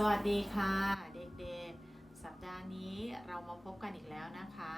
สวัสดีค่ะ เด็กๆ สัปดาห์นี้เรามาพบกันอีกแล้วนะคะ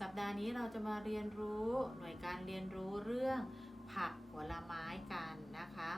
สัปดาห์นี้เราจะมาเรียนรู้หน่วยการเรียนรู้เรื่องผักผลไม้กันนะคะ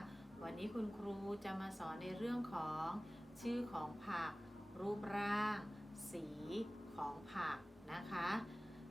วันนี้คุณครูจะมาสอนในเรื่องของชื่อของผัก รูปร่าง สีของผักนะคะ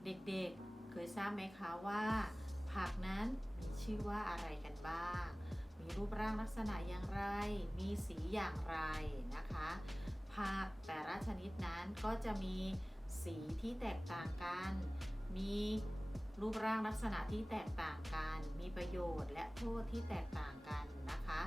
เด็กๆเคยทราบไหมคะว่า ผักนั้นมีชื่อว่าอะไรกันบ้าง มีรูปร่างลักษณะอย่างไร มีสีอย่างไรนะคะผักแต่ละชนิดนั้นก็จะมีสีที่แตกต่างกัน มีรูปร่างลักษณะที่แตกต่างกัน มีประโยชน์และโทษที่แตกต่างกันนะคะ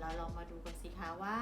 เราลองมาดูกันสิคะว่า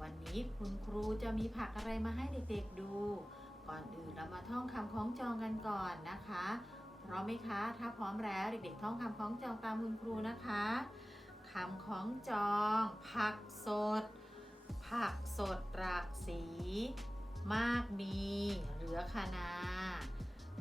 วันนี้คุณครูจะมีผักอะไรมาให้เด็กๆดู ก่อนอื่นเรามาท่องคำคล้องจองกันก่อนนะคะ พร้อมไหมคะ ถ้าพร้อมแล้วเด็กๆท่องคำคล้องจองตามคุณครูนะคะ คำคล้องจอง ผักสด ผักสดหลากสี มากมี เหลือคณา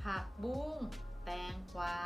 ผักบุ้ง แตงกวา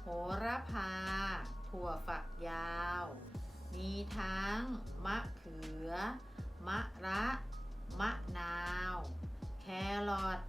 โหระพา ถั่วฝักยาว มีทั้ง มะเขือ มะระ มะนาว แครอท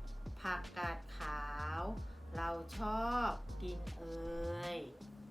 ผักกาดขาว เราชอบกินเอ่ย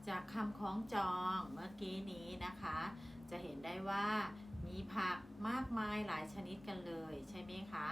จากคำคล้องจองเมื่อกี้นี้นะคะ จะเห็นได้ว่ามีผักมากมายหลายชนิดกันเลยใช่ไหมคะ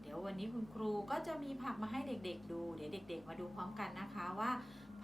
เดี๋ยววันนี้คุณครูก็จะมีผักมาให้เด็กๆ ดู เดี๋ยวเด็ก ๆ มาดูพร้อมกันนะคะว่า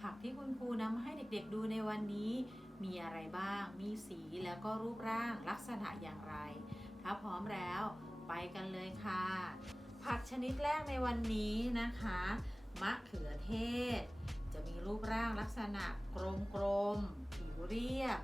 ผักที่คุณครูนำมาให้เด็ก ๆ ดูในวันนี้มีอะไรบ้าง มีสีแล้วก็รูปร่างลักษณะอย่างไร ถ้าพร้อมแล้วไปกันเลยค่ะ ผักชนิดแรกในวันนี้นะคะ มะเขือเทศ จะมีรูปร่างลักษณะกลมๆผิวเรียบ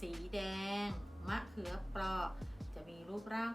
สีแดง มะเขือเปราะ จะมีรูปร่าง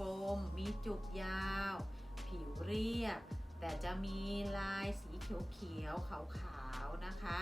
กลมๆ มีจุกยาว ผิวเรียบ แต่จะมีลายสีเขียวๆ ขาวๆ นะคะ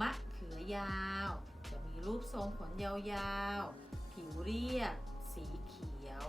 มะเขือยาว จะมีรูปทรงผลยาวๆ ผิวเรียบ สีเขียว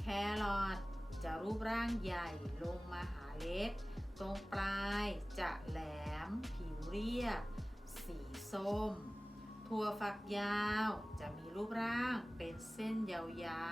แครอท จะรูปร่างใหญ่ลงมาหาเล็ก ตรงปลายจะแหลม ผิวเรียบ สีส้ม ถั่วฝักยาวจะมีรูปร่างเป็นเส้นย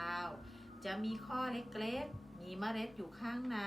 าวๆ จะมีข้อเล็กๆ มีเมล็ดอยู่ข้างใน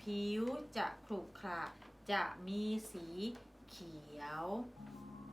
ผิวจะขรุขระจะมีสีเขียว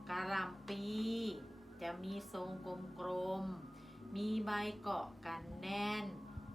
กระหลำปีจะมีทรงกลมๆ มีใบเกาะกันแน่น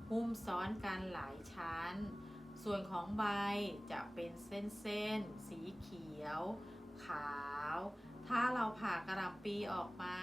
หุ้มซ้อนกันหลายชั้น ส่วนของใบจะเป็นเส้นๆ สีเขียว ขาว ถ้าเราผ่ากระหลำปีออกมา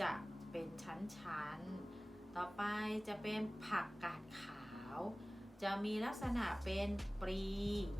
จะเป็นชั้นๆ ต่อไปจะเป็นผักกาดขาว จะมีลักษณะเป็นปรี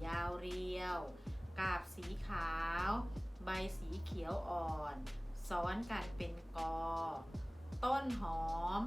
ยาวเรียว กาบสีขาว ใบสีเขียวอ่อน ซ้อนกันเป็นกอ ต้นหอม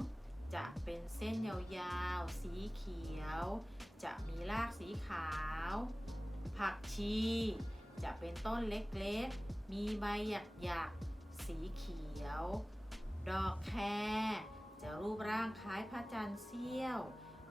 จะเป็นเส้นยาวๆ สีเขียว จะมีรากสีขาว ผักชี จะเป็นต้นเล็กๆ มีใบหยักๆ สีเขียว ดอกแครจะรูปร่างคล้ายพระจันทร์เสี้ยว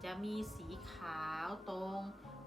จะมีสีขาวตรง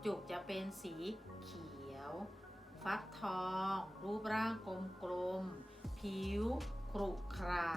จุกจะเป็นสีเขียว ฟักทอง รูปร่างกลมๆ ผิวครุขระ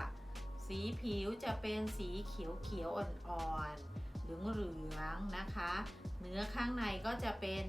สีผิวจะเป็นสีเขียวเขียวๆอ่อนๆเหลืองเหลืองนะคะ เนื้อข้างในก็จะเป็น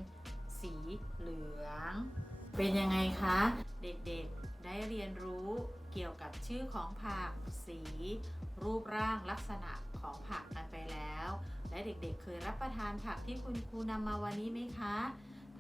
สีเหลือง เป็นยังไงคะ เด็กๆได้เรียนรู้เกี่ยวกับชื่อของผัก สี รูปร่างลักษณะของผักกันไปแล้ว และเด็กๆ เคยรับประทานผักที่คุณครูนำมาวันนี้ไหมคะ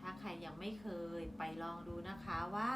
ถ้าใครยังไม่เคยไปลองดูนะคะว่า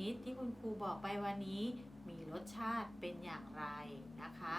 นิดที่คุณครูบอกไปวันนี้มีรสชาติเป็นอย่างไรนะคะ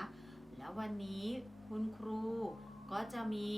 แล้ววันนี้คุณครูก็จะมี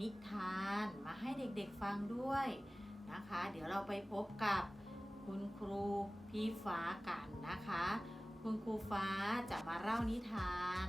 นิทานมาให้เด็กๆฟังด้วยนะคะ เดี๋ยวเราไปพบกับคุณครูพี่ฟ้ากันนะคะ คุณครูฟ้าจะมาเล่านิทาน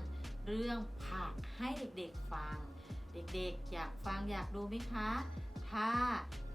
เรื่องผักให้เด็กๆฟัง เด็กๆอยากฟังอยากดูไหมคะ ถ้า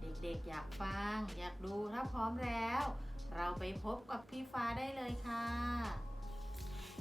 เด็กๆอยากฟังอยากดูถ้าพร้อมแล้ว เราไปพบกับพี่ฟ้าได้เลยค่ะ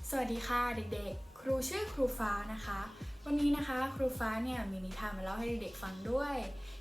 สวัสดีค่ะเด็กๆ ครูชื่อครูฟ้านะคะ วันนี้นะคะครูฟ้าเนี่ยมีนิทานมาเล่าให้เด็กๆฟังด้วย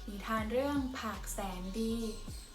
นิทานเรื่องผักแสนดี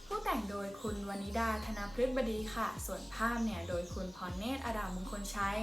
ผู้แต่งโดยคุณวนิดาธนพฤกษ์บดีค่ะ ส่วนภาพเนี่ยโดยคุณพรเนตรอารามมงคลชัย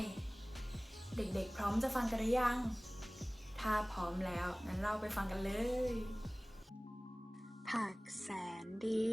เด็กๆ พร้อมจะฟังกันหรือยัง ถ้าพร้อมแล้วงั้นเราไปฟังกันเลย ผักแสนดี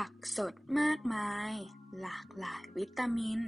ผักสดมากมาย หลากหลายวิตามิน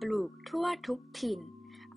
ปลูกทั่วทุกถิ่น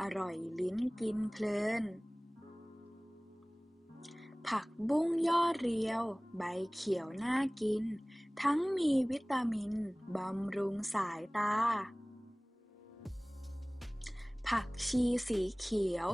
อร่อยลิ้นกินเพลิน ผักบุ้งยอดเรียว ใบเขียวน่ากิน ทั้งมีวิตามิน บำรุงสายตา ผักชีสีเขียว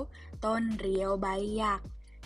ต้นเรียวใบหยัก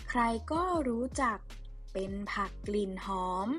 ใครก็รู้จัก เป็นผักกลิ่นหอม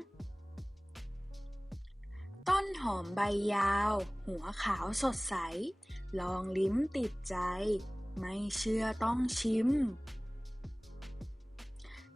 หอมใบยาว หัวขาวสดใส ลองลิ้มติดใจ ไม่เชื่อต้องชิม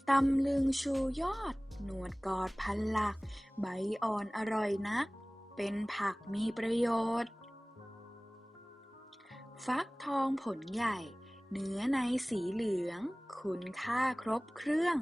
ตำลึงชูยอด หนวดกอดพันหลัก ใบอ่อนอร่อยนัก เป็นผักมีประโยชน์ ฟักทองผลใหญ่ เนื้อในสีเหลือง คุณค่าครบเครื่อง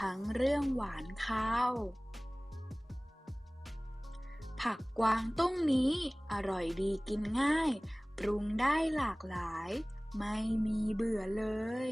ทั้งเรื่องหวานข้าว ผักกวางตุ้งนี้ อร่อยดีกินง่าย ปรุงได้หลากหลาย ไม่มีเบื่อเลย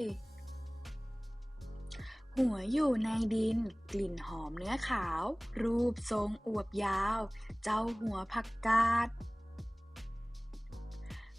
หัวอยู่ในดิน กลิ่นหอมเนื้อขาว รูปทรงอวบยาว เจ้าหัวผักกาด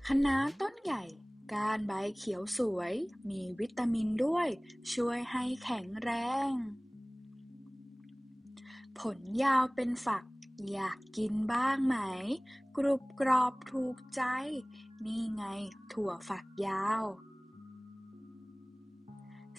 คะน้าต้นใหญ่ก้านใบเขียวสวย มีวิตามินด้วย ช่วยให้แข็งแรง ผลยาวเป็นฝัก อยากกินบ้างไหม กรุบกรอบถูกใจ นี่ไงถั่วฝักยาว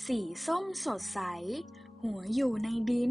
สีส้มสดใส หัวอยู่ในดิน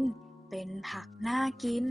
เป็นผักน่ากิน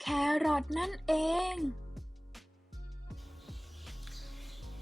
แครอทนั่นเอง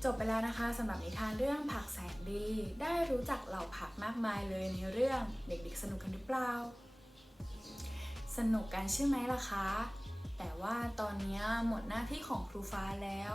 จบไปแล้วนะคะสำหรับนิทานเรื่องผักแสนดี ได้รู้จักเหล่าผักมากมายเลยในเรื่องเด็กๆสนุกกันหรือเปล่า สนุกกันใช่ไหมล่ะคะ แต่ว่าตอนนี้หมดหน้าที่ของครูฟ้าแล้ว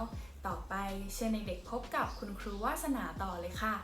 ต่อไปเชิญเด็กๆพบกับคุณครูวาสนาต่อเลยค่ะ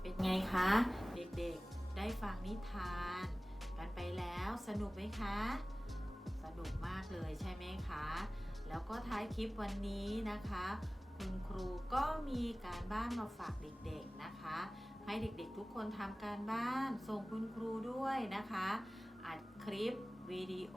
เป็นไงคะ เด็กๆ ได้ฟังนิทาน กันไปแล้วสนุกไหมคะ สนุกมากเลยใช่ไหมคะ แล้วก็ท้ายคลิปวันนี้นะคะ คุณครูก็มีการบ้านมาฝากเด็กๆนะคะ ให้เด็กๆทุกคนทำการบ้าน ส่งคุณครูด้วยนะคะ อัดคลิปวิดีโอ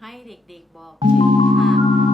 ให้เด็กๆบอกชื่อผัก